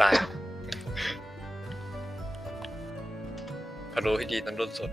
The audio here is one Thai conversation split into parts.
ตายพะโล้ที่ดีน้ำร้นสด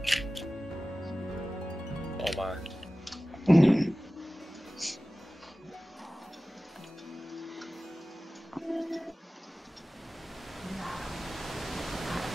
ออกมา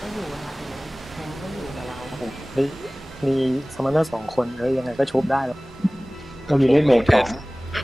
ก็อยู่กับเราแทงก็อยู่กับเราเฮ้ยมีสมานเนอร์สองคนเอ้ยยังไงก็ชุบได้แล้วก็มีเล่นเมทสอง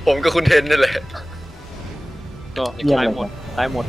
ผมกับคุณเทนนี่แหละ ก็เยี่ยมตายเลยหมดครับตายหมด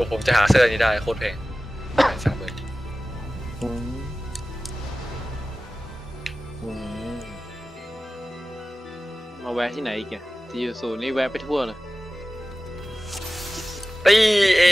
ก็ผมจะหาเสื้อนี้ได้โคตรแพงสามหมื่นอืมอืมมาแวะที่ไหนอีกเนี่ยทียูซูนี่แวะไปทั่วเลยตีเอ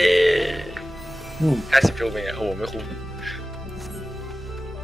อืมห้าสิบรูปเองอะโอ้โหไม่คุ้ม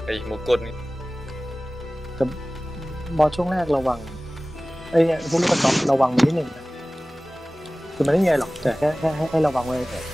ไอ้หมวกกลนี่บอลช่วงแรกระวังเอ้ยเนี่ยพวกลูกกระจอกระวังนิดหนึ่งนะคือมันไม่มีอะไรหรอกแต่แค่แค่ให้ให้ระวังไว้แต่เ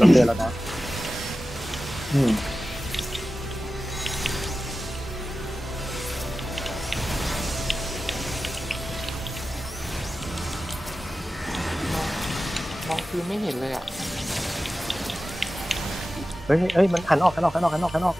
ราเตือนแล้วนะอืมมองคือไม่เห็นเลยอะเฮ้ยเฮ้ยมันหันออกหันออกหันออกหันออกหันออก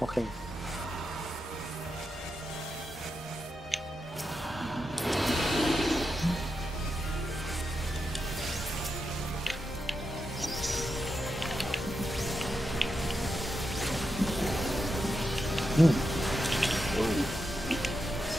โอเค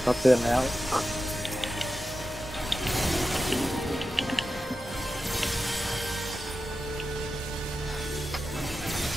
ราเตือนแล้ว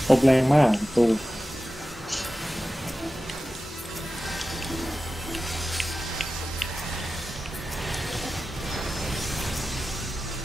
ตบแรงมากตู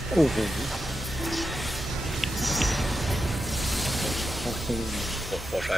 โอ้โหโอเคโอ้โหไฟ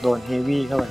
โดนเฮฟวี่เข้าไป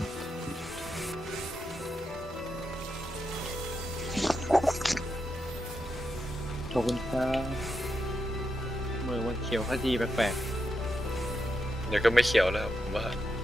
ขอบคุณครับมือมันเขียวขจีแปลกเดี๋ยวก็ไม่เขียวแล้วผมว่าๆ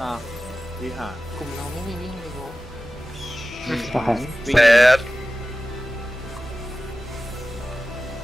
อ้าววิหารกลุ่มเราไม่มีวิ่งเลยโว้ตาย วิ่ง แซด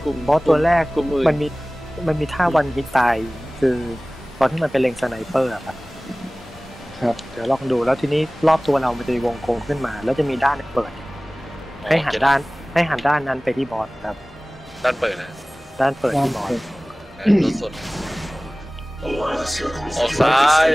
กลุ่มบอสตัวแรกกลุ่มอื่นมันมีมันมีท่าวันฮิตตาย คือตอนที่มันเป็นเล็ง sniper อะครับครับเดี๋ยวลองดูแล้วทีนี้รอบตัวเรามันจะมีวงกลมขึ้นมา แล้วจะมีด้านเปิด ให้หันด้าน ให้หันด้านนั้นไปที่บอสครับ ด้านเปิดนะด้านเปิดด้านที่บอสเปิดรถสดออกซ้าย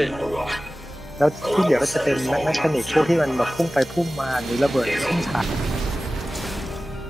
แล้วที่เหลือก็จะเป็น mechanic พวกที่มันแบบพุ่งไปพุ่งมาหรือระเบิดขึ้นฉาก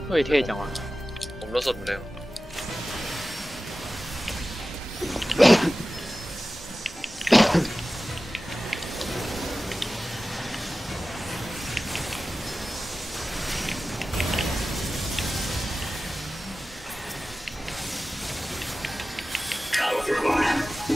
เฮ้ยเท่จังวะ ผมรถสดหมือนเดิม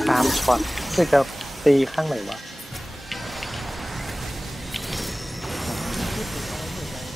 ตามช็อตคือจะตีข้างไหนวะ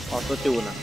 ออโตจูนอะ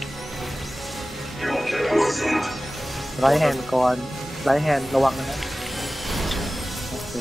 right hand ก่อน right hand ระวังนะฮะโอเค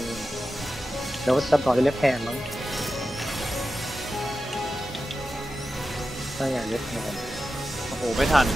เดี๋ยวจะต่อจะ left hand มั้งถ้าอย่าง left hand โอ้โห ไม่ทัน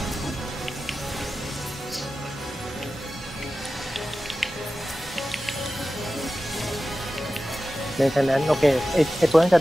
ในฉะนั้นโอเคไอไอตัวนั้นจะ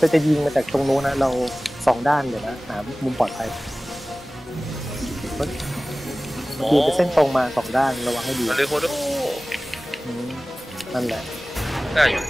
จะจะยิงมาจากตรงนู้นนะ เราสองด้านเดี๋ยวนะ หามุมปลอดภัยเมื่อกี้เป็นเส้นตรงมาสองด้านระวังให้ดีมาเลยโคโดอืมนั่นแหละได้อยู่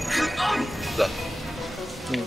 เหรออืม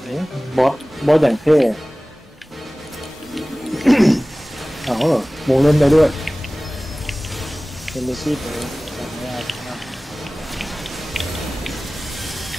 บอสบอสอย่างเท่เอาเหรอวงเล่นได้ด้วยเป็นเลซี่ตัวนี้จำไม่ได้นะ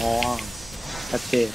อ๋อชัดเจน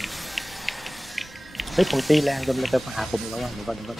เฮ้ยผมตีแรงจนมันจะมาหาผมอีกแล้วว่ะเดี๋ยวก่อนเดี๋ยวก่อน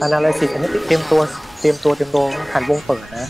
อันอะไรสิอันนี้เตรียมตัวเตรียมตัวเตรียมตัวหันวงเปิดนะ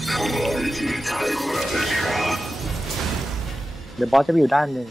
เดี๋ยวบอสจะไปอยู่ด้านหนึ่ง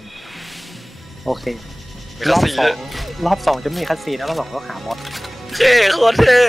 โอเคมีรคัสอบซีสเลอยงรอบสองจะไม่มีคัสซีนนะรอบสองก็หาบอสเท่โคตรเท่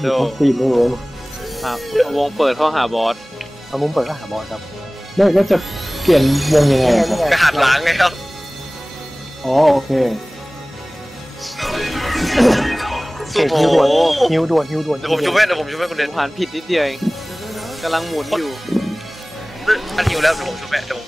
เดี๋ยวตีมือหาวงเปิดเข้าหาบอสเอามุมเปิดก็หาบอสครับได้ก็จะเปลี่ยนวงยังไงนี่ไงครับนี่ไงไปหันหลังไงครับอ๋อโอเค เขตฮิวด่วนฮิวด่วนฮิวด่วนเดี๋ยวผมช่วยเดี๋ยวผมช่วยคุณผเด่นมผ่านผิดนิดเดียวเองกำลังหมุนอยู่อันหิวแล้วเดี๋ยวผมช่วยแม่เดี๋ยวผม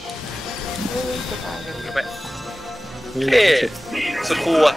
เฮ้ยจะตายกันช่วยแม่ฮิวเท่สุดคูลอะ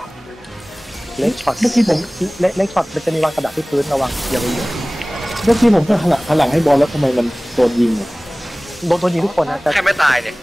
เล็กช็อตเมื่อกี้ผมเล็กเล็กช็อตมันจะมีวางกระดาษที่พื้นระวังอย่าไปเหยียบเมื่อกี้ผมก็หันหลังหันหลังให้บอลแล้วทำไมมันโดนยิงอะโดนโดนยิงทุกคนนะแต่แค่ไม่ตายเนี่ย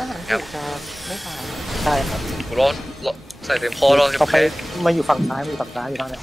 อาหารถูกจะไม่ตายใช่ครับผมรอรอ ใส่เต็มคอรอเต็มต่อไปมาอยู่ฝั่งซ้ายมาอยู่ฝั่งซ้ายอยู่ทางไหน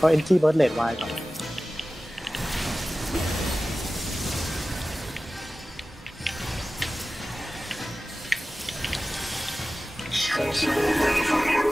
ก็เอ็นจีเบิร์ดเลดไวก่อน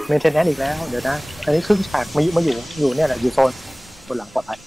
เมนเทนแนนอีกแล้ว เดี๋ยวนะ อันนี้ครึ่งฉากมาอยู่มาอยู่อยู่เนี่ยแหละอยู่โซนบนหลังปลอดภัย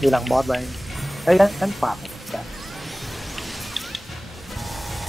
อยู่หลังบอสไว้เอ้ยด้านด้านขวา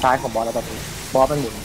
ซ้ายของบอสแล้วตอนนี้บอสมันหมุน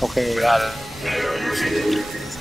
โอเคเวลาแล้ว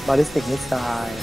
Ballistic Missile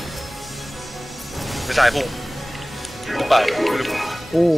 ไม่ใช่พุ่งหรือเปล่าอู้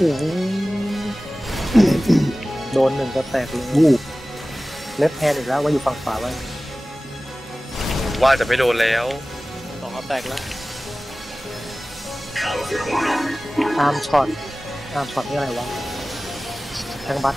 อู้โดนหนึ่งก็แตกเลยวู้ Left Hand อีกแล้วว่าอยู่ฝั่งขวาไว้ว่าจะไม่โดนแล้วสองเขาแตกแล้ว Arm Shot Arm Shot นี่อะไรวะ แทงบัต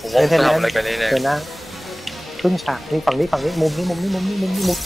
ผมว่าผมทำอะไรกันนี่แน่เดี๋ยวนะครึ่งฉากนี่ฝั่งนี้ฝั่งนี้มุมนี้มุมนี้มุมนี้มุมนี้มุม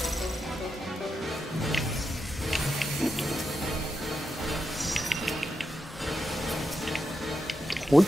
อุ้ย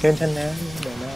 เชิญชนะเดี๋ยวนะ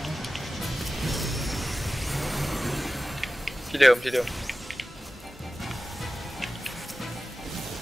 ที่เดิมที่เดิม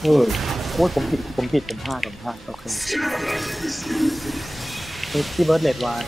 เฮ้ยโอ้ยผมผิดผมผิดผมพลาดผมพลาดโอเคนี่ที่เบิร์ดเลดวาย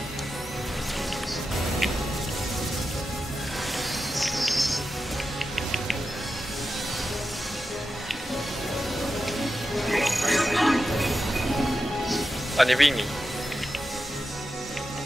อันนี้วิ่งหนี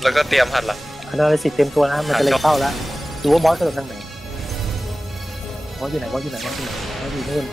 แล้วก็เตรียมหันหลังอันนั้นสิเต็มตัวนะมันจะเล็งเป้าแล้วดูว่าบอสจะโดนทางไหนบอสอยู่ไหนบอสอยู่ไหนบอสอยู่ไหนบอสอยู่นู่น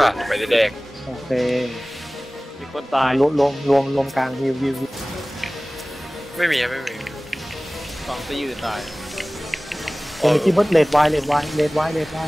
อะไม่ได้แดงโอเคมีคนตายรวมรวมรวมรวมกลางฮิวฮิวฮิวไม่มีไม่มีสองตีอยู่ตายเป็นที่เบิร์ดเลดวายเลดวายเลดวายเลดว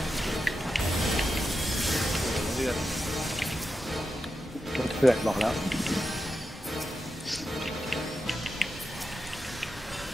เถื่อนบอกแล้ว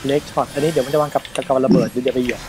เล็กช็อต อันนี้เดี๋ยวมันจะวางกับกับกับระเบิดเดี๋ยวเดี๋ยวไปเหยียบ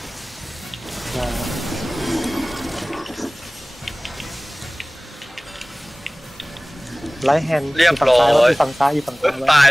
อ่าไลท์แฮนด์เรียบร้อยอยู่ฝั่งซ้ายอยู่ฝั่งเอ้ซ้ายยไว้ตาย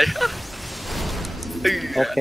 โอเค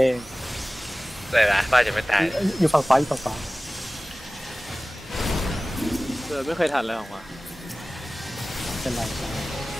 อะไรนะป้าจะไม่ตาย อยู่ฝั่งซ้ายอยู่ฝั่งซ้ายเลือดไม่เคยทันเลยออกมาเป็นไร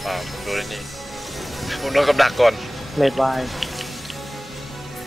อ่าผมโดนอันนี่ผมโดนกับดักก่อนเลดวาย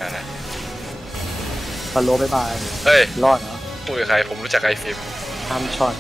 อ่านะฟอลโล่บายบาย เฮ้ยรอดเหรอพูดกับใครผมรู้จักไอ้ฟิล์มArm Shot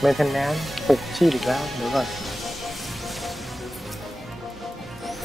Maintenance ปลุกชีพอีกแล้วเดี๋ยวก่อน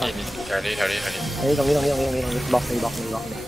นี่นี่แถวนี้แถวนี้แถวนี้เฮ้ยตรงนี้ตรงนี้ตรงนี้ตรงนี้ตรงนี้บล็อกนี้บล็อกนี้บล็อกนี้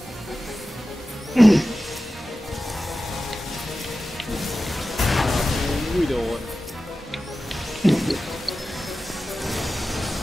อุ้ยโดน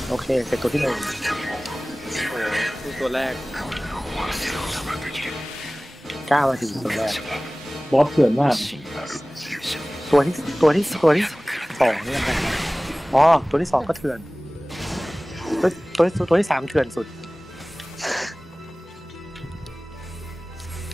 โอเคเสร็จตัวที่หนึ่งโอ้โหคือตัวแรกเก้ามาถึงตัวแรกบอสเถื่อนมาก ตัวที่ตัวที่ตัวที่สองนี่อะไรนะอ๋อตัวที่สองก็เถื่อน ตัวตัวที่ตัวที่สามเถื่อนสุด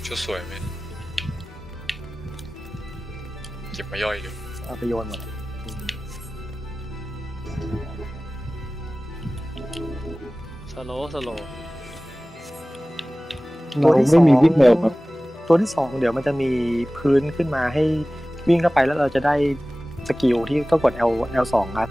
ชุดสวยไหมเก็บมาย่อยดูเอาไปโยนหมดสโลว์สโลว์ตัวที่สไม่องมีวิกเมลครับตัวที่สองเดี๋ยวมันจะมีพื้นขึ้นมาให้วิ่งเข้าไปแล้วเราจะได้สกิลที่ก็กด L L สองครับ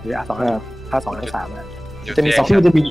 หรือ R สองอ่า R สอง R สามอะอยู่ จะมีสองที่มันจะมี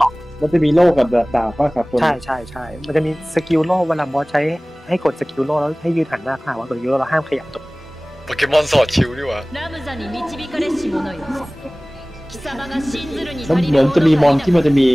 มันจะมีโล่กับดาบว่าครับใช่ใช่ใช่มันจะมีสกิลโล่เวลาบอสใช้ให้กดสกิลโล่แล้วให้ยืนหันหน้าข่างว่าสกิลโล่เราห้ามขยับตัวโปเกมอนสอดชิวดีวะแล้วเหมือนจะมีมอนที่มันจะมี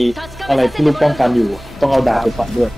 อะไรที่รูปป้องกันอยู่ ต้องเอาดาบไปฝันด้วย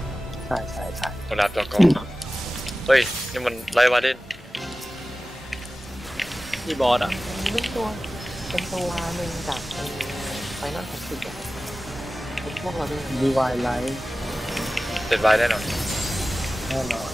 ใช่ใช่ใช่เอาดาบจ่อกองเฮ้ยนี่มันไรวาเดนที่บอสอะเป็นตัวเป็นตัวหนึ่งจาก Final Tactics อะไอ้พวกเราด้วย Divine Light raidwide แน่นอนแน่นอน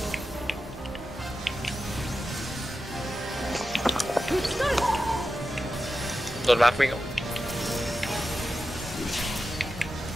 โดน mark วิ่งออก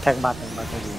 tank bust tank bust ตรงนี้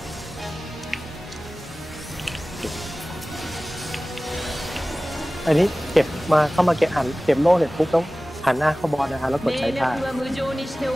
อันนี้เก็บมาเข้ามาเก็บหันเก็บโล่เสร็จปุ๊บต้อง หันหน้าเข้าบอลนะคะแล้วกดใช้ท่า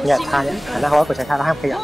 เนี่ยท่าเนี่ยหันหน้าเข้าบอลกดใช้ท่าแล้วห้ามขยับ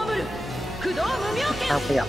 ห้ามขยับ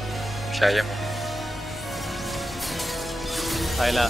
ใช่ยังไปละ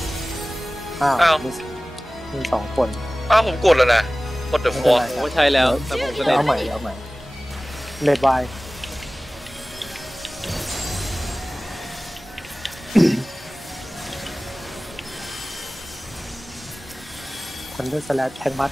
อ้าอ้าวมีสองคน อ้าวผมกดแล้วนะกดเดอะฟอร์ผมใช้แล้ว แต่ผมจะเล่เอาใหม่เอาใหม่เลดไวคอนเดอร์สแลชแทงมัด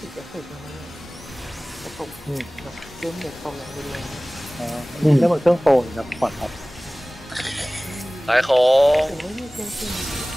ติเอฟเฟกต์มันกระตุกเริ่มเด็กฟมอย่างดีรุนแรงแล้วมดเครื่องโฟมนะขวัครับสายของไม่มีครื่องน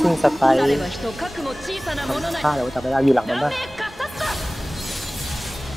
ซึ่งสไตล์ข้าเดี๋ยวจะไม่ได้อยู่หลังมันป่ะ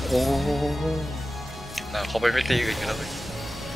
โอ้โหเขาไปไม่ตีอื่กันแล้วเลย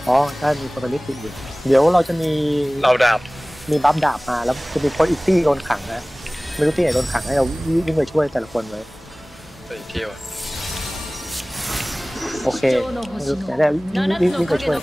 อ๋อใช่มีคนไปลิสติอยู่ เดี๋ยวเราจะมีเราดาบมีบัฟดาบมาแล้วจะมีโคนอิกตี้โดนขังนะไม่รู้ที่ไหนโดนขังให้เราวิ่งไปช่วยแต่ละคนไว้ไปเที่ยวโอเคแต่แด้วิ่งไปช่วย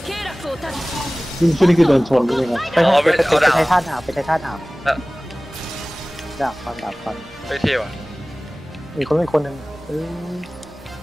วิ่งช่วยนี่คือโดนชนด้วยไงไปใช้ท่าดาบไปใช้ท่าดาบดาบฟันดาบฟันไปเที่ยวมีคนเป็นคนหนึ่ง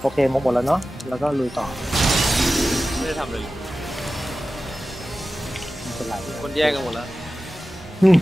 โอเคหมดแล้วเนาะแล้วก็ลุยต่อไม่ได้ทำเลย ป็นไรคนแยกกันหมดแล้ว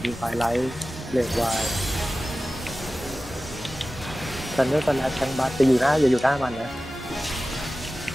Divine Light raidwide Thunder Slash tank bust จะอยู่หน้าอย่าอยู่หน้ามันนะ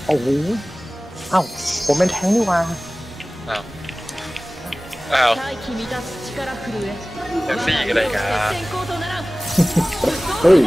โอ้โหอ้าวผมเป็นแทงนี่ว่าอ้าวอ้าวแท็กซี่ก็ได้ครับเฮ้ย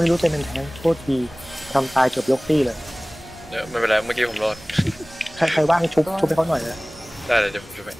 ไม่รู้จะเป็นแทงค์โทษทีทำตายเกือบยกตี้เลยเดี๋ยวไม่เป็นไรเมื่อกี้ผมรอด ใครใครว่างชุบชุบให้เขาหน่อยนะได้เลยเดี๋ยวผมช่วยไป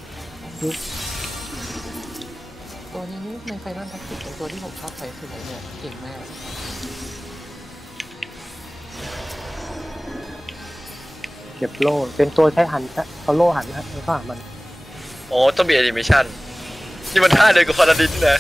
ตัวนี้ใน Final Tactics เป็นตัวที่ผมชอบใช้สุดเลยเนี่ยเก่งมากเก็บโล่เป็นตัวใช้หันเอาโล่หันนะแล้วก็หันมันอ๋อต้องมีแอนิเมชันนี่มันท่าเดียวกับ Paladin นะ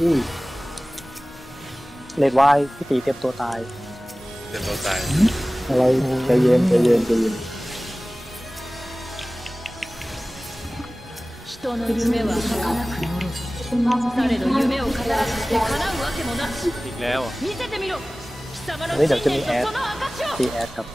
อุ้ย เลดไวพี่ตีเตรียมตัวตาย เดี๋ยวตัวตาย อะไรใจเย็นใจเย็นใจเย็น 人の夢は儚くもろされど夢を語らせて叶うわけもなし อีกแล้วอ่ะ 見せてみろ貴様の อันนี้ 信 เดี๋ยวจะมี 念 แอด とその証を ตีแอดครับ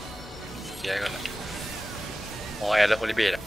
แยกก่อนนะอ๋อแอนแล้วโฮลิเบตอะ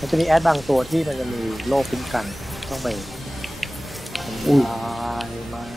มันจะมีแอดบางตัวที่มันจะมีโล่คุ้มกัน ต้องไปอุ้ย ตายมาก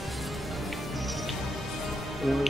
เออ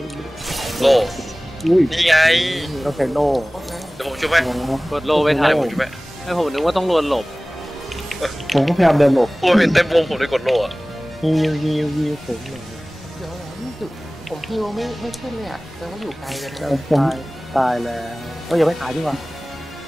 โล่อุ้ยนี่ไง ต้องใช้โล่พวกนั้นเดี๋ยวผมช่วยไหมอ๋อกดโลไม่ทันเดี๋ยวผมช่วยไหมให้ผมนึกว่าต้องโดนหลบผมก็พยายามเดินหลบโอ้ยเห็นเต็มวงผมได้กดโล่อะฮิวฮิวฮิวผมหน่อยเดี๋ยวนะนี่จุดผมฮิวไม่ไม่ขึ้นเลยอะแปลว่าอยู่ไกลกันนะผมตายตายแล้วก็ยังไม่ตายดีกว่า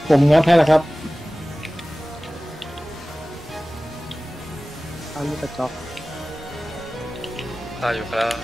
ผมงัดให้แล้วครับ อันนี้กระจอกตายอยู่ครับ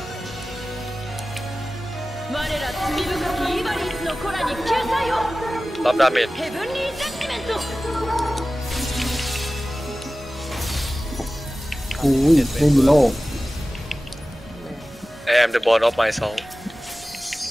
รับดาเมจอู้ยไม่มีโลอ I am the born of my soul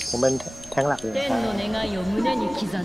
ผมเป็นแทงหลักเลย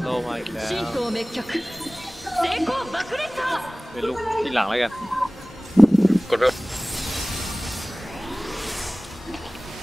โลมาอีกแล้วเป็นลูกที่หลังแล้วกัน กดไป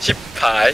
ชิปหาย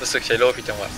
รู้สึกใช้โลผิดจังหวะ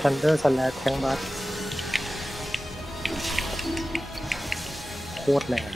ทันเดอร์สแลชแทงบัสโคตรแรง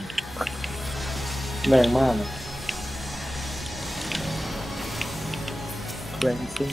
แรงมากนะ แรงซิ่ง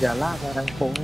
อย่าลากมาทางโค้ง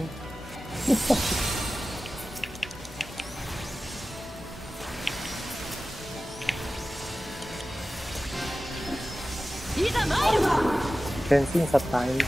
เทนซิ่งสไตล์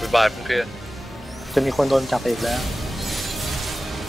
บ๊ายบายเพื่อนจะมีคนโดนจับอีกแล้ว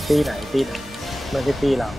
ตีไหนตีไหนไม่ใช่ตีเรา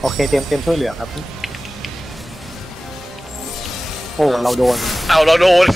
โอเค เตรียมเตรียมช่วยเหลือครับ โอ้ เราโดน เอาเราโดน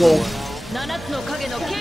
โดน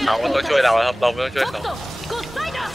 เอา 威 มันต้องช่วยเราแล้วครับ เราไม่ต้องช่วย ちょ เขา っとゴッサイダ ห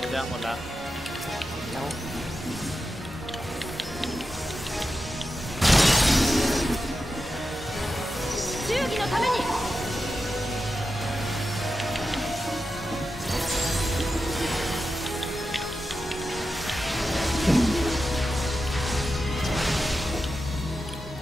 มดยังหมดแล้ว 忠義のために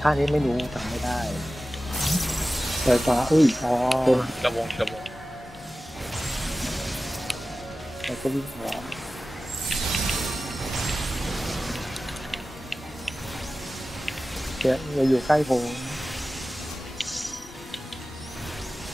ท่านี้ไม่รู้จำไม่ได้สายฟ้าอุ้ยอ๋อระวงระวงแล้วก็วิ่งหัวเดี๋ยวอย่าอยู่ใกล้ผม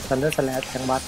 ทันเดอร์สแลชแทงบัส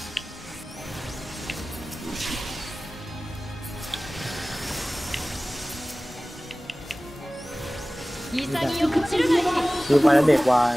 คือไปแล้วเด็กวาย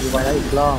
ดูไปแล้วอีกรอบ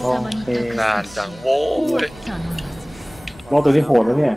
โอเคงานจังโว้ยรอบตัวที่โหดแล้วเนี่ย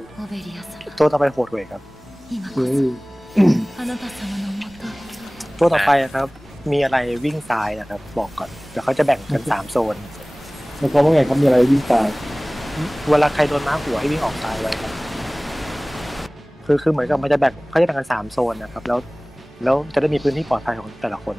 ตัวต่อไปโหดเว้ยครับ ตัวต่อไปอะครับ มีอะไรวิ่งซ้ายนะครับ บอกก่อนเดี๋ยวเขาจะแบ่งเป็นสามโซนมันความว่าไงครับมีอะไรวิ่งตายเวลาใครโดนม้าหัวให้วิ่งออกซ้ายไว้ครับคือคือเหมือนกับมันจะแบ่งเขาจะแบ่งกันสามโซนนะครับ แล้ว แล้วจะได้มีพื้นที่ปลอดภัยของแต่ละคน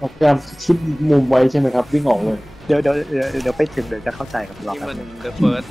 พยายามชิดมุมไว้ใช่ไหมครับ วิ่งออกเลย เดี๋ยวเดี๋ยวเดี๋ยวเดี๋ยวไปถึงเดี๋ยวจะเข้าใจกับรอนี่ครับมัน the first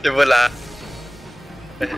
เอเวลาเอ้ย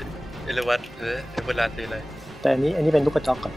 เอเลวัตเออเอเวลาตีอะไร แต่อันนี้อันนี้เป็นลูกกระจอกก่อน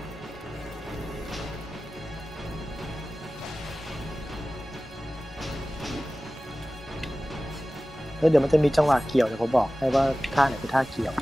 แล้วเดี๋ยวมันจะมีจังหวะเกี่ยวเดี๋ยวผมบอกให้ว่าท่าไหนคือท่าเกี่ยว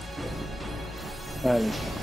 ได้เลยครับ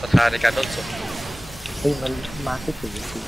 ศรัทธาในการต้นสนเฮ้ยมันมาร์คที่ถึงจริง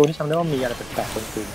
ตัวนี้จำได้ว่ามีอะไรแปลกๆตรงตีน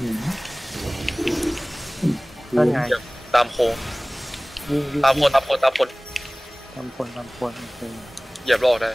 อืมนั่นไงตามโค้งวิ่งวิ่งตามคนตามคนตามคนทำคนทำคนโอเคเหยียบรอกได้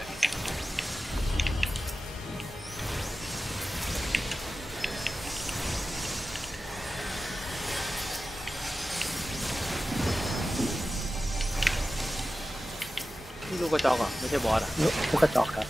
นี่ลูกกระจอกอะไม่ใช่บอสอะลูกกระจอกครับ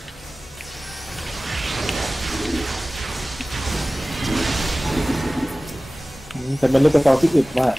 แต่มันเลือกกระจอกที่อึดมาก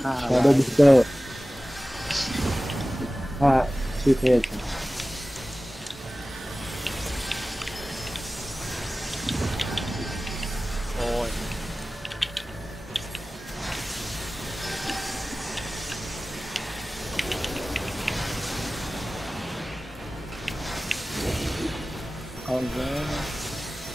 ท่าชาโดว์บิสเตอร์ถ้าชื่อเทศ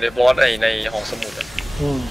ในบอสไอในห้องสมุดอะอืม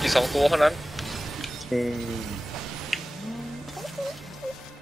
อีกสองตัวเท่านั้น โอเค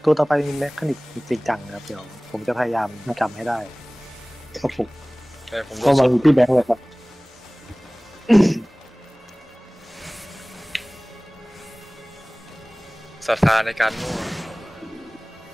ตัวต่อไปมีแมคานิกจริงจังนะครับ เดี๋ยว ผมจะพยายามจำให้ได้ ครับผม แต่ผมโด เข้าน มา สด อยู่ที่แบงค์เลยครับ ศรัทธาในการมั่ว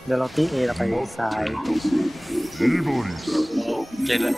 เดี๋ยวเราที่เอเราไปซ้าย リボリス เก็ตแล้ว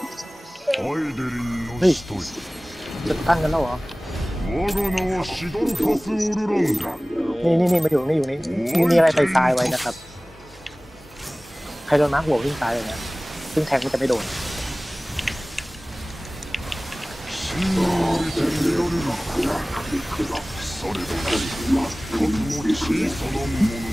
ハイデリンのはい使徒よ จะตั้งกันแล้วเหรอ นี่นี่นี่มาอยู่นี่อยู่นี่นี่นี่อะไรใส่ทรายไว้นะครับ ใครโดนมาหัววิ่งตายเลยนะซึ่งแทงมันจะไม่โดน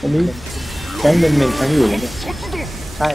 อันนี้แก๊งเป็นเมนแก๊งอยู่เลรเนี่ยใช่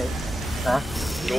นะโย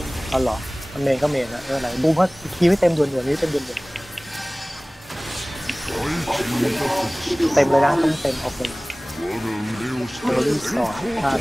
มอ๋อเหรอมันเมนก็เมนนะเอออะไรบูมเขาคีย์ไม่เต็มด่วนๆนนี่เต็มด่วน เต็มเลยนะต้องเต็มโอเคโรลลิ่งสองทาน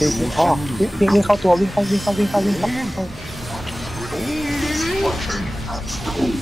วิ่งพ่อวิ่งวิ่งเข้าตัววิ่งเข้าวิ่งเข้าวิ่งเข้าวิ่งเข้า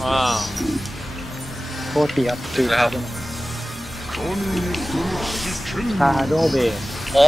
ว้าวโทษทีครับถึงแล้วครับคาโดเบส อ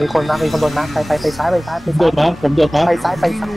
มีคนมามีคนโดนมาไปไปไปซ้ายไปซ้ายไปโดซ้ายมาผมโดนมาไปซ้ายไปซ้าย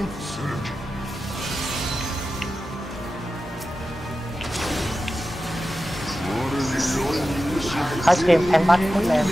คัชเกมแทงบัตคตรแรง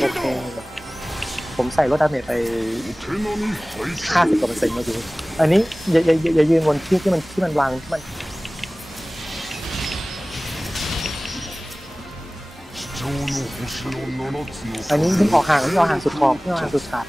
โอเคผมใส่ลดดาเมจไป 50กว่าเปอร์เซ็นต์เมื่อกี้อันนี้อย่าอย่าอย่ายืนบนที่ที่มันที่มันวางที่มัน อันนี้ขึ้นออกห่างขึ้นออกห่างสุดขอบขึ้นออกห่างสุดขาด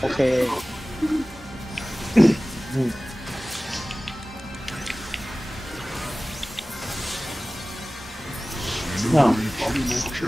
โอเค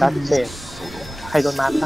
ดันเบสใครโดนมาร์ค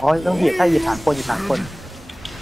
อ๋อต้องเหยียดใถ้เหยียดสามคนเหยียดสามคน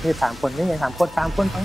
เหยียดสามคนนี่ยังสามคนสามคนทั้ง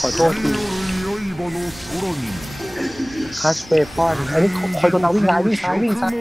ขอโทษทีคาสเปปอนอันนี้คอยตัวเราวิ่งซ้ายวิ่งซ้ายวิ่งซ้าย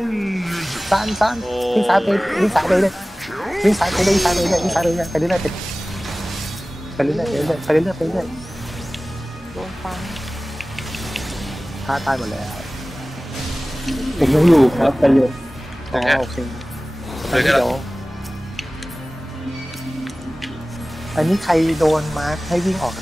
ซ้ายซ้ายวิ่งซ้ายไปวิ่งซ้ายไปเลยวิ่งซ้ายไปเลยวิ่งซ้ายไปเลยวิ่งซ้ายไปเลยไปเรื่อยไปเรื่อยไปเรื่อยไปเรื่อยไปเรื่อยโดนฟังท่าตายหมดแล้วผมยังอยู่ครับไปอยู่อ๋อโอเคเดี๋ยว อันนี้ใครโดนมาร์คให้วิ่งออก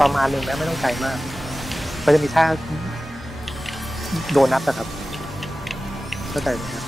ประมาณหนึ่งนะไม่ต้องไกลมาก ก็จะมีท่าโดนนับนะครับเข้าใจไหมครับ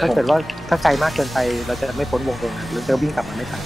ถ้าเกิดว่าถ้าไกลมากเกินไป เราจะไม่พ้นวงตรงนั้นหรือจะวิ่งกลับมาไม่ทัน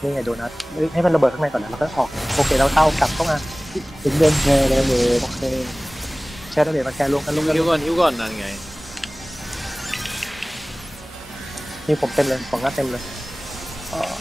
นี่ไงโดนัทให้มันระเบิดข้างในก่อนนะแล้วก็ออก โอเคเราเต้ากลับเข้ามาผมโดนแชร์แล้เลยโอเค แชร์ระเบิดมาแชร์รวมกันรวมกันฮิวก่อนฮิวก่อนนั่นไงนี่ผมเต็มเลยของหน้าเต็มเลยเอ่อ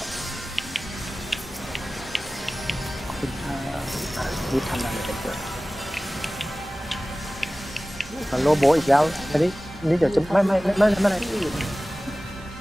ขอบคุณครับอะรีบทำงานเลยเกิดมันโลโบอีกแล้ว อันนี้อันนี่เดี๋ยวจะไม่ไม่ไม่ไม่ไม่ไม่ไม่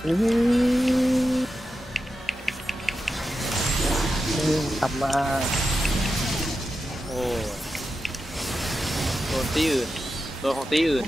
นี่กลับมาโอ้ โดนตีอื่น โดนของตีอื่น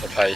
ปลอดภัย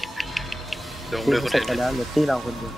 โดนทีด้วยมคนเสร็อื่จนไปแล้วเหลือที่เราคนเดียว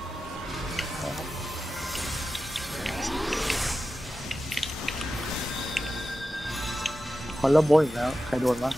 คอนโลโบอีกแล้ว ใครโดนวะ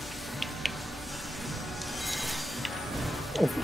โอ้โห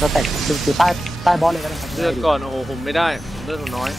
เราแตกถือถือใต้ใต้บอสเลยก็ได้ครับเลือกก่อนโอ้โหผมไม่ได้เลือดผมน้อย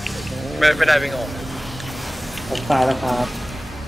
ไม่ไม่ได้เป็นออกผมตายแล้วครับ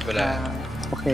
เวลาโอเค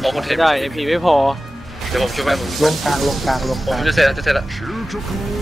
เพราะคนเทไม่ปได้เอพีไม่พอเดี๋ยวผมช่วยไปผมลงกลางลงกลางลงผกลามงจะเสร็จแล้วจะเสร็จแล้ว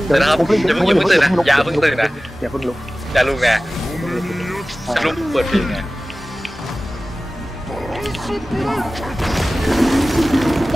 เสร็จแล้วครับอย่าเพิ่งอย่าเพิ่งตื่นนะอย่าเพิ่งตื่นนะอย่าเพิ่งลุกอย่าลุกไงอย่าลุกเปิดเพลงไง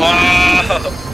ว้าว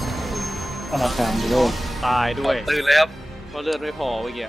พลังการโลกตายด้วยตื่นแล้วเพราะเลือดไม่พอเมื่อกี้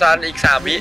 ซานอีกสามวิ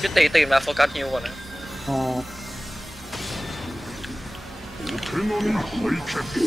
พี่ตีตื่นมาโฟกัสฮิวก่อนนะ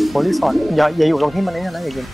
โพลิสอนอย่าอย่าอยู่ตรงที่มันนี่นะอย่ายิง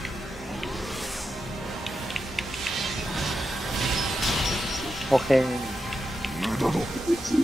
โอเค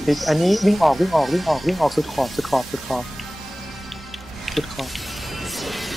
ติดอันนี้วิ่งออกวิ่งออกวิ่งออกวิ่งออกสุดขอบสุดขอบสุดขอบสุดขอบ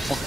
โอเค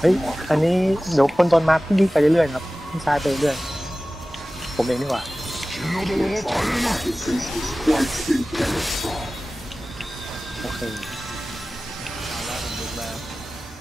เฮ้ยอันนี้เดี๋ยวคนตอนมาพี่วิ่งไปเรื่อยๆครับพี่ชายไปเรื่อยผมเองดีกว่าโอเค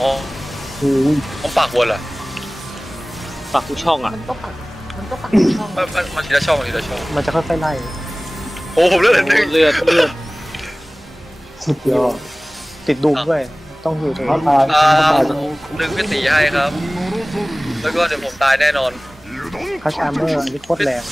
อ๋อโหผมปักบนเหรอปักทุกช่องอะ มันก็ปักมันก็ปักช่องมันมันมันทีละช่องมันทีละช่องมันจะค่อยๆไล่โอ้ผมเลือดเหลือหนึ่งเลือดเลือดสุดยอดติด doom ด้วย ต้องอยู่ตรงท้านี้ทายอ่าท้าทายดึงพี่ตีให้ครับ แล้วก็เดี๋ยวผมตายแน่นอน Crush Armor อันนี้โคตรแรง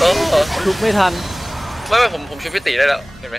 เออเออลุกไม่ทันไม่ไม่ผมผมช่วยพี่ตีได้แล้วเห็นไหม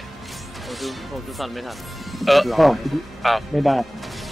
ผมดูผมดูสันไม่ทัน เออร้ก็อยอ้าวไม่ได้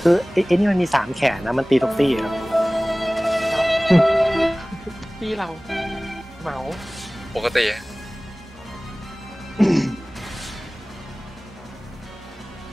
คือไอ้ไอ้นี่มันมีสามแขนนะมันตีทุกตีครับที่เราเหมาปกติ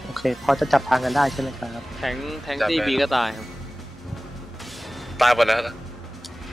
โอเค พอจะจับทางกันได้ใช่ไหมครับ แทงแทงตีบีก็ตายครับ ตายหมดแล้วนะ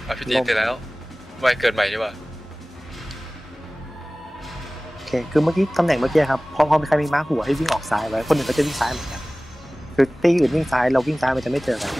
อะพี่ตีตีแล้วไม่เกิดใหม่ดีกว่าโอเค คือเมื่อกี้ตำแหน่งเมื่อกี้ครับ พอพอมีใครมีม้าหัวให้วิ่งออกซ้ายไว้ คนหนึ่งก็จะวิ่งซ้ายเหมือนกัน คือตีอื่นวิ่งซ้ายเราวิ่งซ้ายมันจะไม่เจอกัน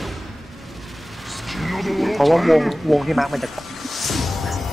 เพราะว่าวงวงที่ mark มันจะ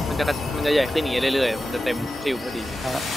มันจะกระมันจะใหญ่ขึ้นอย่างเงี้ยเรื่อยๆ มันจะเต็ม field พอดี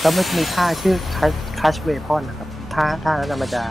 แล้วมันจะมีท่าชื่อ Crush Weapon นะครับท่าท่านั้นนะมันจะ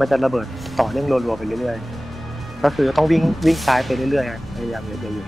มันจะระเบิดต่อเนื่องรัวๆไปเรื่อยๆ ก็คือต้องวิ่งวิ่งซ้ายไปเรื่อยๆอะพยายามอย่าอย่าหยุด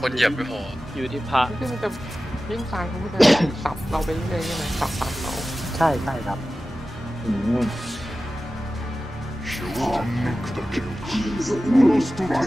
คนเหยียบไม่พออยู่ที่พระที่มันจะวิ่งซ้ายมันก็จะสับเราไปเรื่อยๆใช่ไหมสับสับเราใช่ใช่ครับอืม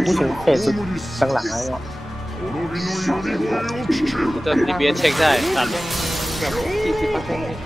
พูดถึงเพจสุด้างหลังแล้วเนี่ยจะ DBS เช็คได้ตัดแบบ40เปอร์เซ็นต์เนี่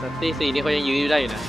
ต่ตีสี่นี่เขายังยื้ออยู่ได้อยู่นะ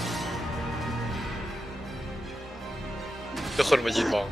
ทุกคนมายืนมอง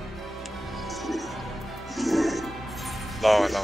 รอรอ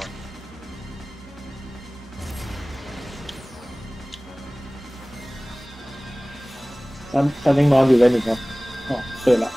ฉันฉันยังนอนอยู่เลยหนึ่งครับอ๋อเปิดละ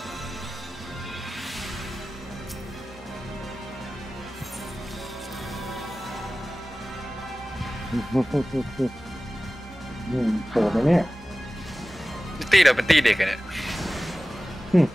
อืมโหดนะเนี่ยนี่ตีเราเป็นตีเด็กอะเนี่ยอืม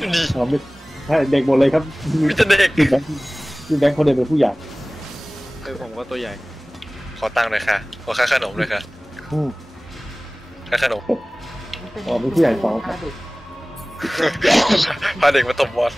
นี่เราไม่ใช่เด็กหมดเลยครับมีแต่เด็กพี่แบงค์พี่แบงค์คนเดียวเป็นผู้ใหญ่คือผมก็ตัวใหญ่ ขอตังค์หน่อยค่ะ ขอค่าขนมหน่อยค่ะอืมค่าขนมมัน เป็นอ๋อเป็นผู้ใหญ่สองคท่ารับเด็กพาเด็กมาตบบอล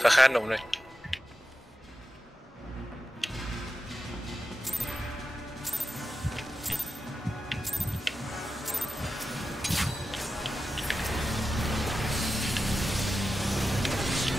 ขอค่าขนมหน่อย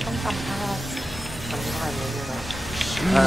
ต้องทำท่าทำท่าอย่างนี้นะอ่า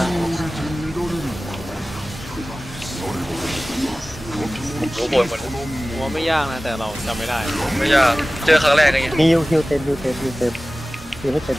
โอ้โหหมดผมวไม่ยากนะแต่เราจำไม่ได้ ไม่ยาก เจอครั้งแรกอะไรเงี้ยมีฮิวฮิวเต็มฮิวเต็มฮิวเต็มคิวไม่เต็ม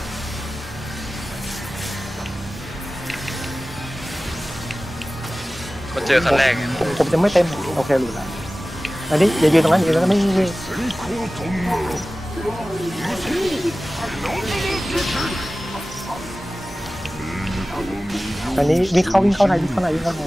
มัเจอครั้งแรกเนี่ยผมจะไม่เต็มโอเคหลุดละอันนี้อย่ายืนตรงนั้นอยู่แล้นไม่ไม่อันนี้วิ่งเข้าวิ่งเข้าในวิ่งเข้าในวิ่งเข้าใน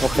โอเค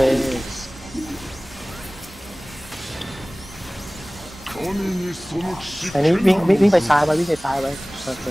อันนี้วิ่งวิ่งไปซ้ายไปวิ่งไปซ้ายไปโอเค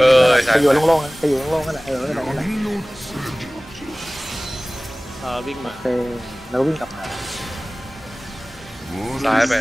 เออใช่ไปอยู่โล่งๆนไปอยู่โล่งๆกันแหละเออนั่นแหละนั่นแหละเออวิ่งมาโอเคแล้ววิ่งกลับมาซ้ายไป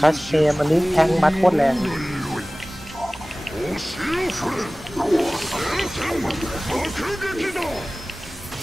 คัสเซียมันนี้แทงมัดโคตรแรง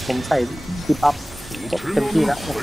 ผมใส่ปิบอัพเต็มที่แล้วโอเค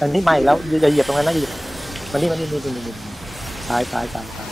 อันนี้ใหม่แล้วอย่าเหยียบตรงนั้นนะอย่ามันนี่มันนี่นี่นี่นี่ซ้ายซ้ายซ้ายซ้าย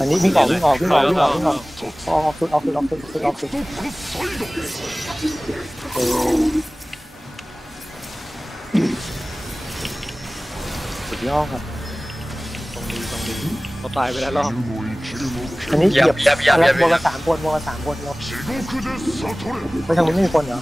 อันนี้วิ่งออกวิ่งออกวิ่งออกวิ่งออกวิ่งออกออกออกสุดออกสุดออกสุดออกสุดออกสุดสุดยอดครับีตรงนี้เขาตายไปแล้วรอบอันนี้เหยียบยีบยีบอะไรยีบวงละสามคนวงละสามคนเนาะไปทางนู้นไม่มีคนเหรอ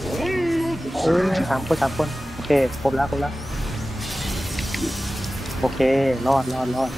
เอสามคนสามคนโอเคครบแล้วครบแล้วโอเครอดรอดรอด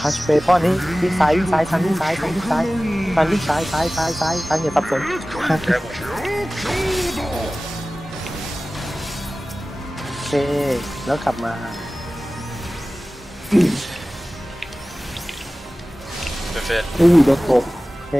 คัชเปย์พ่อนี้วิ่งซ้ายวิ่งซ้ายทันวิ่งซ้ายทันวิ่งซ้ายทันวิ่งซ้ายซ้ายซ้ายซ้ายทันอย่าสับสน เค แล้วกลับมาเป็นเฟสอุ้ยโดนตบโอเค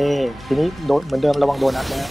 ทีนี้โดนเหมือนเดิมระวังโดนัทนะ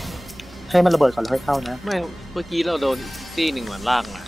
ให้มันระเบิดก่อนแล้วค่อยเข้านะ ไม่ เมื่อกี้เราโดนตีหนึ่งเหมือนลากมา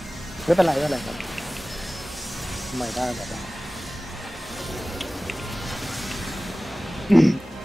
ไม่เป็นไรไม่เป็นไรครับทำไมได้แบบนั้น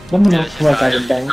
แล้วมันทำไมกลายเป็นแบงค์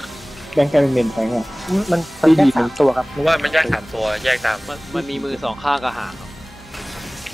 แบงค์กลายเป็นเมนแทงอะมันมันแค่สามตัวครับว่ามันแยกสามตัวแยกตาม มันมันมีมือสองข้างกับหางครับ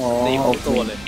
อ๋อตีโอทุกเคตัวเลย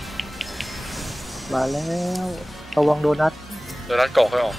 มาแล้วระวังโดนัทโดนัทกล่องค่อยออก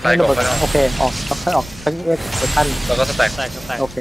ไล่ให้กระล่องเบิดค่อยออกโอเคออกค่อยออกทั้งเอสเอทันแล้วก็สแต็กแตกก็แตกโอเค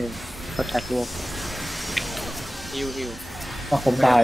ก็แท็กรวมฮิวฮิวถ้าผมตาย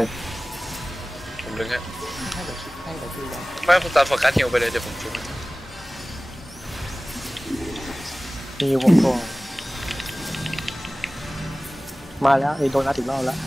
ผมดึงให้ให้เดี๋ยวคิดให้เดี๋ยวคิดไว้ไม่คุณตามโฟกัสฮิวไปเลยเดี๋ยวผมชุบให้มีวงกลมมาแล้วไอ้โดนัทอีกรอบแล้ว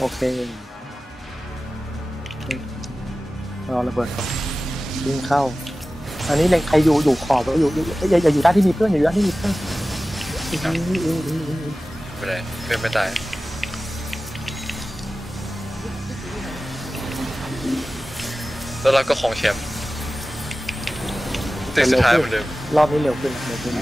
โอเครอระเบิดก่อนยิงเข้า อันนี้เล็งใครอยู่อยู่ขอบแล้วอยู่อยู่อย่าอย่าอยู่ด้านที่มีเพื่อนอย่าอยู่ด้านที่มีเพื่อนอื้อหืออื้อหืออื้อหือไปเลยเพื่อนไม่ตายแล้วเราก็ของแชมป์ติดสุดท้ายเหมือนเดิมรอบนี้เร็วขึ้นเร็วขึ้น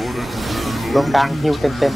ลงกลางฮิวเต็มเต็ม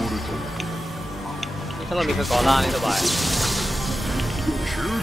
นี่ถ้าเรามีสกอร์ล่านี่สบาย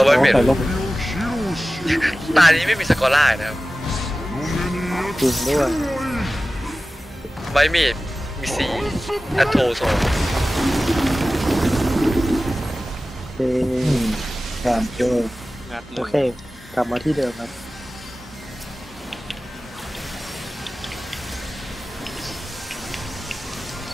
เราไม่เปลี่ยนใส่ลบตานี้ไม่มีสกอร์ล่านะครับจริงด้วยไวมีดมีซีอัตโทโซนโอเคอืมการเจองัดเลโอยเค กลับมาที่เดิมครับ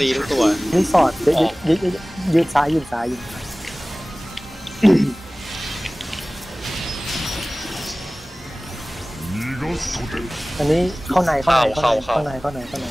ตีตัวรีสอดยยืดยืดซ้ายยืดซ้ายยืดอันนี้เข้าในเข้าในเข้าในเข้าในเข้าใน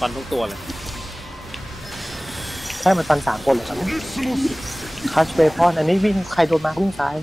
ฟันทุกตัวเลยใช่มันฟันสามคนเลยครับ คัชเบย์คอนอันนี้วิ่งใครโดนมาวิ่งซ้าย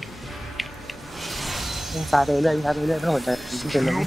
วิ่งซ้ายไปเรื่อยวิ่งซ้ายไปเรื่อยไม่ต้องสนใจที่เป็นลมด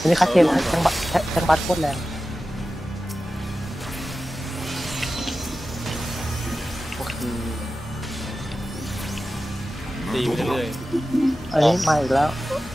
อันนี้คัชเทนแทงบัตแทงบัตโคตรแรงตีไปเรื่อยๆอันนี้มาอีกแล้ว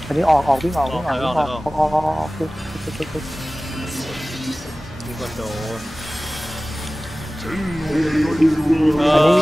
อันนี้ออกออกวิ่งออกวิ่งออกวิ่งออกออกออกออกมีคนโดน อันนี้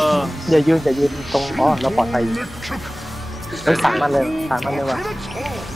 อย่ายืนอย่ายืนตรงอ๋อเราปลอดภัยเฮ้ยสามันเลยสามันเลยวะ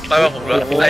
ไปว่าผมเลยไ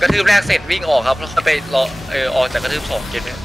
กระทืบแรกเสร็จวิ่งออกครับแล้วค่อไปรอเออออกจากกระทืบสองเกมเนี่ย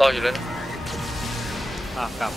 รออยู่เล้วนะอะกลับ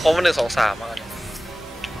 เพอมันหนึ่งสองสามมาเนี่ย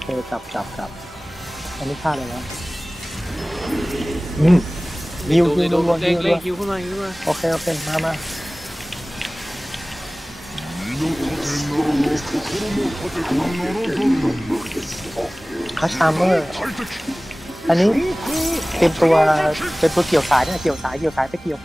เออจับจับจับอันนี้พลาดเลยนะอืมยิวยิวรัวยิวรัเร่วงคิวขึ้นมาคิวขึ้นมาโอเคโอเคมามว คัชชาร์เมอร์大敵อันนี้เตรียมตัวเตรียมตัวเกี่ยวสายเนี่ยเกี่ยวสายเกี่ยวสายไปเกี่ยว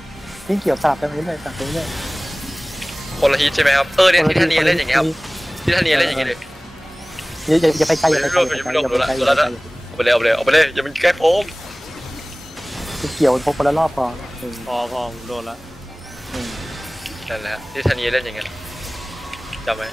นี่เกี่ยวสลับกันนี้เลยสลับกันนี้เลยคนละฮิตใช่ไหมครับ เออเนี่ยที่ท่านี้เล่นอย่างเงี้ยครับที่ท่านี้เล่นอย่างเงี้ยเลยอย่าอย่าอย่าไปไกลอย่าไปไกลอย่าไปไกลอย่าไปไกลอย่าไปไกลเอาไปเลยเอาไปเลยเอาไปเลยอย่ามันใกล้ผมคือเกี่ยวพกคนละรอบพออืมพอพอผมโดนละอืมนั่นแหละฮะที่ท่านี้เล่นอย่างเงี้ย จำไหม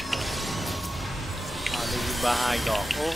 อ่าดูบาฮาอีกดอกโอ้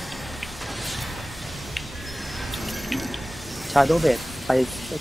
ชาโดเบดไป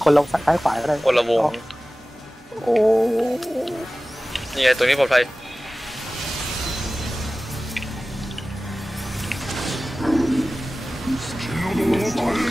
คนลงซ้ายขวาก็ได้คนละวง โอ้นี่ไงตรงนี้ปลอดภัย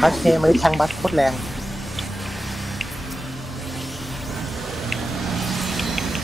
คัสเฮมาดิแทงบัสโคตรแรง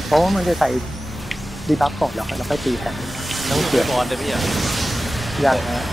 เพราะว่ามันจะใส่ ดีบัฟก่อนแล้วค่อยแล้วค่อยตีแทนต้องเสียบบอลได้ไหมอะย่างนะ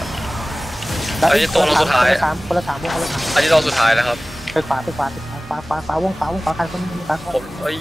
อันนี้ตัวเราสุดท้าย คนละสามคนละามวงคนละสามอันนี้รอสุดท้ายแล้ครับ ไปขวาไปขวาไปขวาขวาขวาขวาวงขวาวงขวาใครคนนี้ขวาผมเอ้ย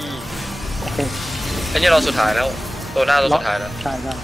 โอเคอันนี้ราสุดท้ายแล้ว ตัวหน้ารอบสุดท้ายแล้ว ใช่ได้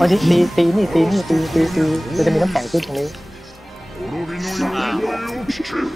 วันนี้ตีตีนี่ตีนี่ตีตีตีมัจะมีน้ำแข็งขึ้นตรงนี้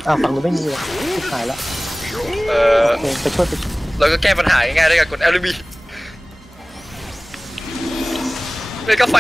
อ้าวฝั่งนู้นไม่มีเลยหายแล้วเออไปช่วยไป เราก็แก้ปัญหาง่ายๆด้วยการกด L B เป็นกาแฟ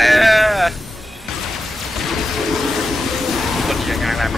คนดีงานแล้ว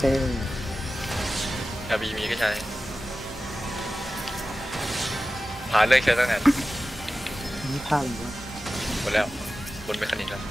เจ้ง L B มีก็ใช้หาเรื่องใช้ตั้งนานนี่ท่าอะไรวะหมดแล้วบนเมคานิกแล้ว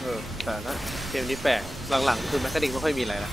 เออ แต่นะเกมนี้แปลกหลังๆคือแมคคดิงไม่ค่อยมีอะไรละ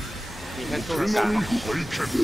มีแค่ช่วงกลาง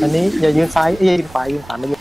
อันนี้อย่ายืนซ้ายยืนขวายืนขวาไม่ยืน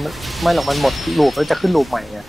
ไมไม่หรอกมันหมดลูปแล้วจะขึ้นลูปใหม่ไง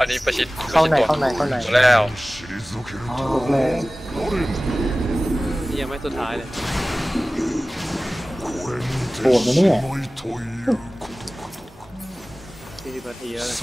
อันนี้ประชิดเข้าในเข้าในเข้าในแล้วลูแล้วยังไม่สุดท้ายเลย โหดนะเนี่ย สิบนาทีแล้วนะ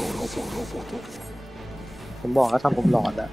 ผมบอกแล้วทำผมหลอดอะ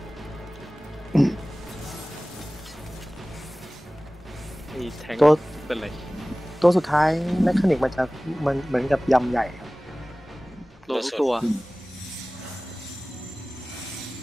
ตัวเป็นไรตัวสุดท้ายแมคคนิกมันจะมันเหมือนกับยำใหญ่ครับโดนตัว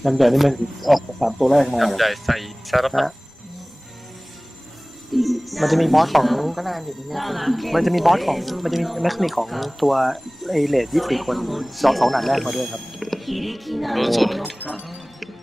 ยำใหญ่นี่มันออกสามตัวแรกมาเหรอใส่สารพั มันจะมีบอสของ ก็นานอยู่เนี่ย มันจะมีบอสของมันจะมีแมคานิกของตัวไอเลดยี่สิบคนสองสองด่านแรกมาด้วยครับ โดนสุด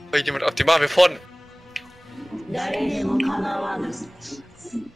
เฮ้ยนี่มันออปติมาไปพ่น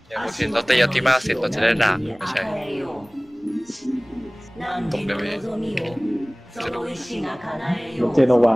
อย่างโอเคเราตีออปติมาเสร็จเราจะได้ดาบไม่ใช่ ตกได้ไหม เจโนวา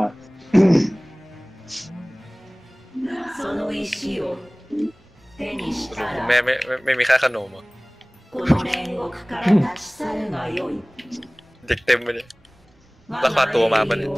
その石を手にし สรุป た คุณแม่ไม่ไม่ไม่มีค่าขนมอะเด็กเต็มไปเลยราคาตัวมาปะเนี่ย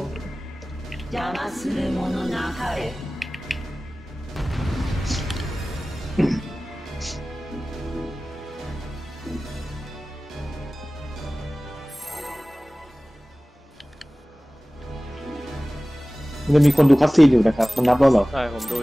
มันมีคนดูคัสซีนอยู่นะครับ มันนับแล้วเหรอ ใช่ ผมดู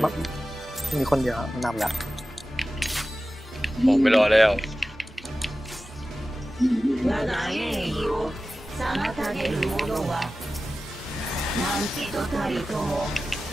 มีคนเยอะมันนับแล้ว ผมไม่รอแล้ว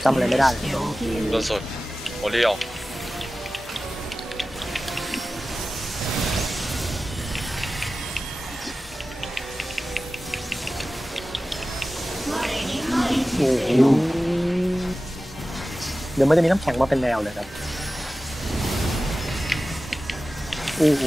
จำอะไรไม่ได้โดนสดโอเลี้ยวเดี๋ยวมันจะมีน้ำแข็งมาเป็นแนวเลยครับ โอ้โห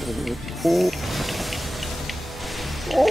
โอ้โหโอ้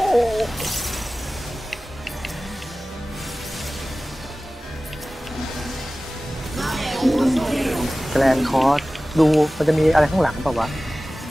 แกลนคอร์สดูมันจะมีอะไรข้างหลังเปล่าวะ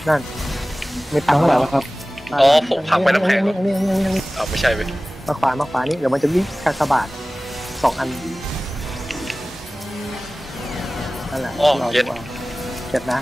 นั่น ไม่ตังข้งหลังแล้วครับอ๋อผมผลักไปน้ำแข็งเหรอนี่นี่นี่นี่อ้าวไม่ใช่เว้ยมาขวามาขวานี่เดี๋ยวมันจะวิ่งกากบาทสองอันนั่นแหละอ๋อเย็ดเจ็บนะ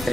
โอเค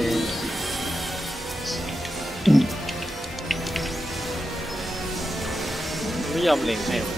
ไม่ยอมเล็งให้วะ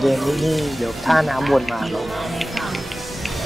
เกมนี้นี่เดี๋ยวถ้าน้ำวนมาเรา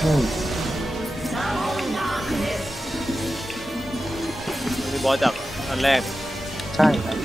อืมพี่บอสจากอันแรก ใช่ครับ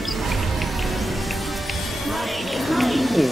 อืม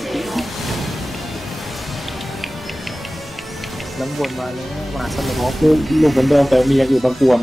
น้ำวนมาแล้วมาสนุกอ๋อคือลูกเหมือนเดิมแต่มีอย่างอื่นมากวน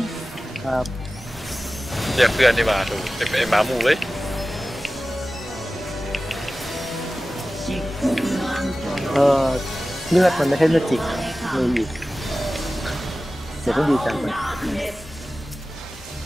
ครับ เรียกเพื่อนดีกว่าดูไอ้ไอ้หมาหมูเว้ยเออเลือดมันไม่ใช่เลือดจริงนะมีอีกเดี๋ยวต้องดีกันไป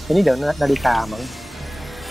อันนี้เดี๋ยวนาฬิกามั้ง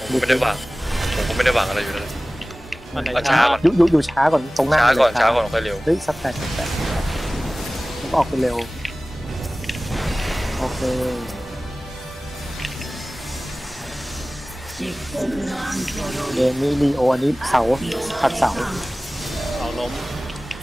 ผมก็ไม่ได้หวังผมก็ไม่ได้หวังอะไรอยู่แล้วอันไหนเอาช้าก่อนอยู่อยู่อยู่ช้าก่อนตรงหน้าช้าก่อนเลยช้าก่อนค่อยเร็วเฮ้ยสักแปดสักแปดแล้วก็ออกไปเร็วโอเค เกมนี้ลีโออันนี้เสาขัดเสาเอาล้ม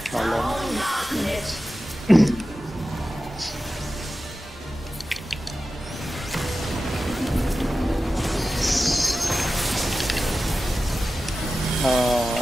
เสาล้มเอ่อ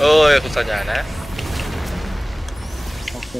เอ้ย คุณสัญญานะ โอเค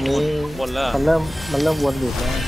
นนี้บนแล้วมันเริ่มมันเริ่มวนอยู่แล้ว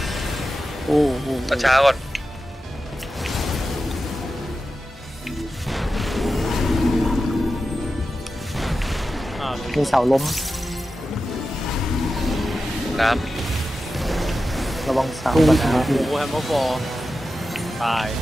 โอ้โหเอาช้าก่อนอ่าวมีเสาล้มน้ระวังเสาตู้ก่อนช้านะคือโอ้แฮมเมอร์ฟอร์ตายำ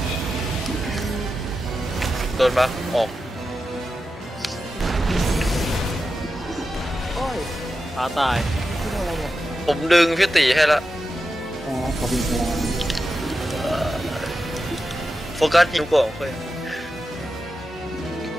โดนปะออกโอ้ยท้าตายที่ อะไรเนี่ยผมดึงพี่ตีให้ละอ๋อขอบคุณครับโฟกัสยิงก่อนค่อย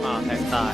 อ่าแทงตาย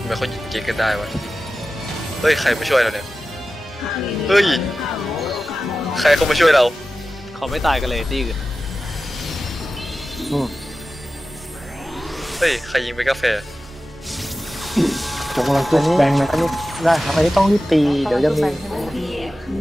ทำไมเขายิงเก่งกันได้วะ เฮ้ย ใครมาช่วยเราเนี่ย เฮ้ย ใครเขามาช่วยเรา เขาไม่ตายกันเลยตีอื่น อืม เฮ้ย ใครยิงไปกาแฟผมกำลังอัทุนบนี้แบงค์นะอันนี้ได้ครับอันนี้ต้องรีบตีเดี๋ยวจะมีใช่ไหม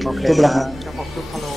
โอเคทุบแล้วครับจะผมทุบพะโล้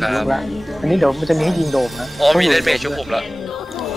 ครับละอันนี้เดี๋ยวมันจะมีให้ยิงโดมนะอ๋อมีเล่นเมย์ชุบผมละ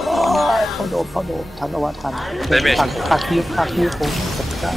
โอ้ยเข้าโดมเข้าโดมทันเอาวะทันได้เมจ ผักผักที่ผักที่ผมผมจะ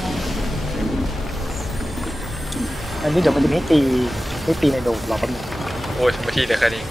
อันนี้เดี๋ยวมันจะมีให้ตีให้ตีในโดมเราก็มีโอ้ยมาที่เดียวแค่นี้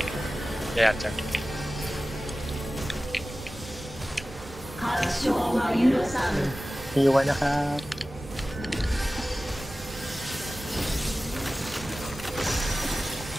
แย่จัง มีไว้นะครับ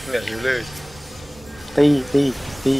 เหนื่อยหิวเลยตีตีตี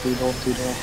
ตีโดมตีโดม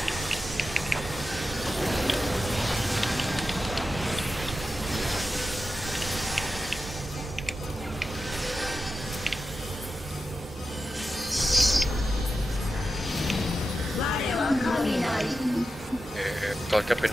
ตอนก็เป็น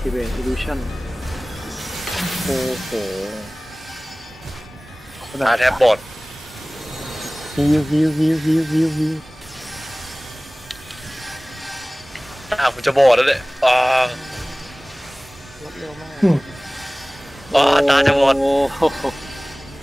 ทีเบนอิลูชั่นโอ้โหตาแทบบอดฮิวฮิวฮิวฮิวฮิวฮิวตาผมจะบอดแล้วเนี่ยอ่ารถเร็วมากอ่าตาจะบอดโอ้โห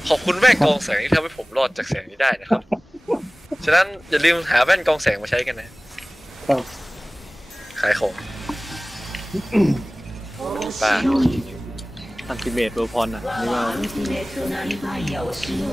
ขอบคุณแว่นกรองแสงที่ทำให้ผมรอดจากแสงนี้ได้นะครับ ฉะนั้นอย่าลืมหาแว่นกรองแสงมาใช้กันนะครับขายของป้าอันติเมตเบอร์พอนอะนี่ว่า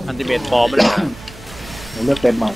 อันติเมตปลอมไม่ได้ผมเลือกเต็มใหม่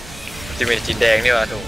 จิเมจจีนแดงนี่วะถูก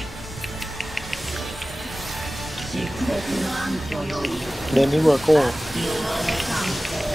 เดนนี่เวอร์โก้นะครับผ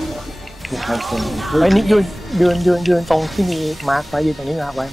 ม ไอ้ยนี่ยืนยืนยืนยืนตรงที่มี mark ไว้ยืนตรงนี้ mark ไว้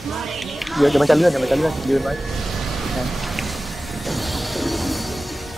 เดี๋ยวเดี๋ยวมันจะเลื่อนเดี๋ยวมันจะเลื่อนยืนไว้นะ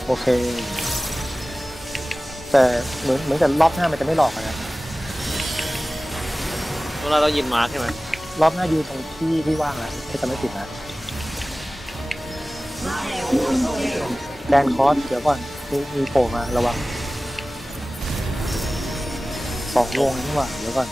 โอเค แต่เหมือนเหมือนกับรอบหน้ามันจะไม่หลอกอะนะเวลาเรายืน mark ใช่ไหมรอบหน้ายืนตรงที่ที่ว่างแล้วถ้าจะไม่ผิดนะ Grand Cross เดี๋ยวก่อนมีมีโผล่มาระวัง สองวงนี่หว่าแล้วก่อน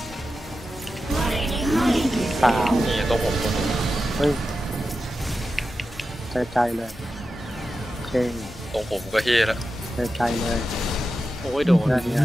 สามนี่ตรงผมตรงผมเฮ้ยใจใจเลยโอเคตรงผมก็เฮียแล้วใจใจเลยโอ้ยโดนนั่นไง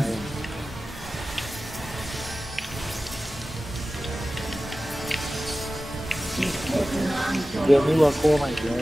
เดี๋ยวนี้วัวโก้มาอีกแล้ว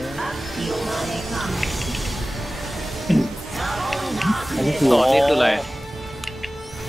อันนี้คือสอนนี่คืออะไร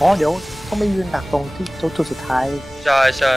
อ๋อ เดี๋ยว ต้องไปยืนดักตรงที่จุดสุดท้าย ใช่ใช่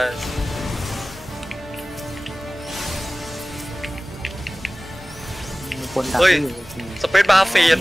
มีคนดักที่อยู่จริงสเปซบาร์เฟน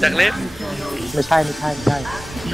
อยากเล่นไม่ใช่ไม่ใช่ไม่ใช่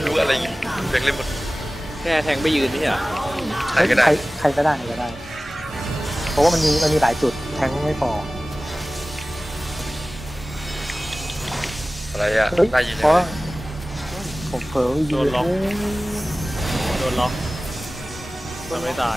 รู้อะไรอย่างงี้อยากเล่นหมดแค่แทงไปยืนนี่เหรอใครก็ได้ ใครใครก็ได้ใครก็ได้ เพราะว่ามันมีมันมีหลายจุดแทงไม่พอ อะไรอะเฮ้ยได้ยินเพยังราะไงผมเผลอยืนโดนล็อกมั นไม่ตาย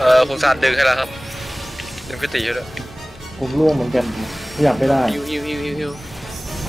เออคุณซานดึงให้แล้วครับ ดึงพิตีให้ด้วยผมร่วงเหมือนกันขยับไม่ได้ฮิวฮิวฮิวฮิวฮิว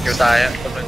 เกี่ยวตายอะแป๊บนึง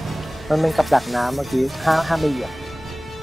มันเป็นกับดักน้ำเมื่อกี้ห้ามห้ามไปเหยียบ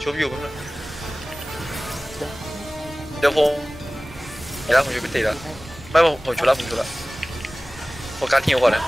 ชุบอยู่แป๊บนึงเดี๋ยวผมเดี๋ยวแล้วผมชุบพิตีแล้วไม่ผมผมชุบแล้วผมชุบแล้วโฟกัสฮิวก่อนนะ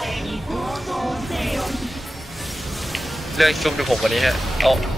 เรื่องชุบดูผมวันนี้ฮะเอาโ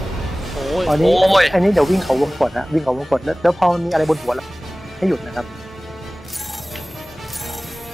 อ้ยอันนี้โอ้ยอันนี้เดี๋ยววิ่งเขาวงกดนะวิ่งเขาวงกดแล้วแล้วพอมีอะไรบนหัวแล้วให้หยุดนะครับ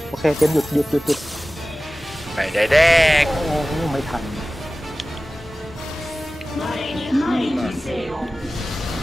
โอเคเต็มหยุดหยุดหยุดหยุดไหนได้แดงโอ้ไม่ทัน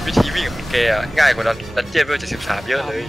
วิธีวิ่งของแกอะง่ายกว่าดันดันเจี้ยนเวล73 เยอะเลย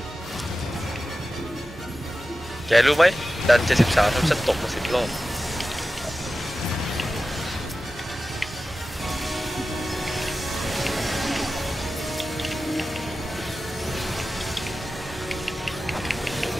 แกรู้ไหมดัน73ทำฉันตกมาสิบรอบ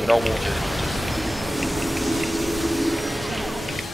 นอกวงเฉย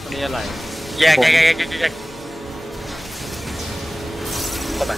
อันนี้อะไร แยกแยกแยกแยกแยกแยกเข้ามา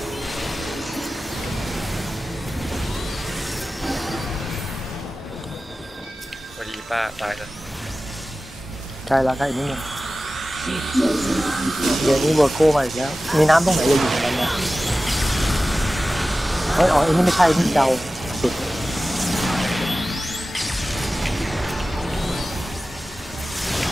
สวัสดีป้าตายซะใช่แล้วใช่อีกนิดนึงเดี๋ยวนี้เวอร์โก้มาอีกแล้ว มีน้ำตรงไหนจะอยู่ตรงนั้นเนี่ยเฮ้ยอ๋ออันนี้ไม่ใช่ที่เดาสุด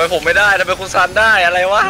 ไมผมไม่ได้ทำไมคุณซันได้อะไรวะ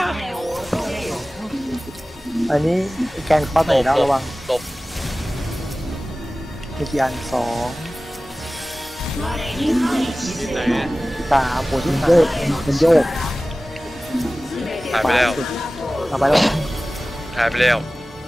อันนี้แกนคอสไหนแล้วระวังหลบมีกี่อันสองไหนอะสามโอ้ที่มันหาโยกมันโยกหายไปแล้วสุดเอาไปแล้วหายไปแล้ว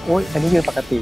โอ้ยอันนี้คือปกติ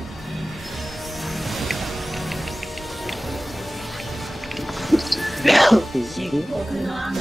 สี่สิบอืม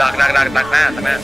ดักดักดักดักหน้าดักหน้า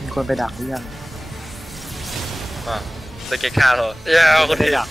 มีคนไปดักหรือยังอะจะเก็กฆ่าเธอเย้โคตรเท่อะ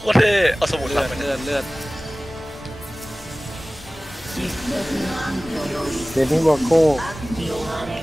โคตรเท่เอาสมุดเลืหลัองดไปเลือดเลือดเดนนี่วอร์โก้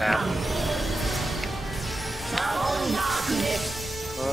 นะ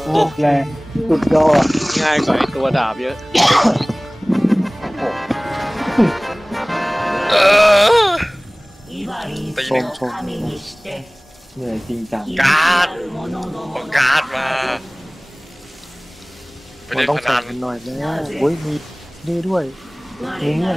โอ้แรงสุดยอดง่ายกว่าไอตัวดาบเยอะเออตีชหนึ่มงชมเหนื่อยจริงจังการ์ดเอาการ์ดมาไม่มันได้ต้องพแข่นังนกันหน่อยแล้วโอ้ยมีนี่ด้วยมีเนี่ย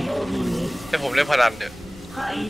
ให้ผมเล่นพนันเดี๋ยว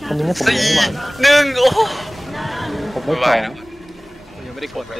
อันนี้เนี่ยผมสี่ไม่ไหวหนึ่งโอ้ผมไม่ไม่ไหวขอนะผมยังไม่ได้กดเลย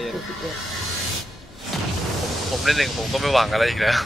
ผมเล่นหนึ่งผมก็ไม่หวังอะไรอีกแล้ว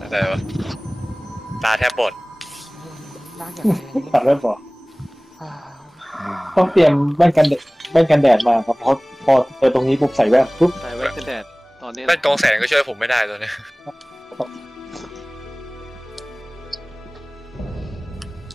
อะไรวะตาแทบบดตัดแล้วบอกต้องเตรียมแว่นกันแดดแว่นกันแดดมาครับเพราะพอเจอตรงนี้ปุ๊บใส่แว่นปุ๊บใส่แว่นกันแดดตอนนี้แม่นกองแสงก็ช่วยผมไม่ได้ตัวเนี้ย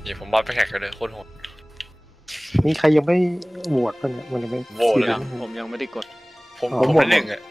นี่ผมบัฟไปแข่งกันเลยโคตรโหดนี่ใครยังไม่โหวตป่ะเนี่ยมันยังไม่โหวตเลยยังผมยังไม่ได้กด ผมอ๋อผมเป็นหนึ่งอะ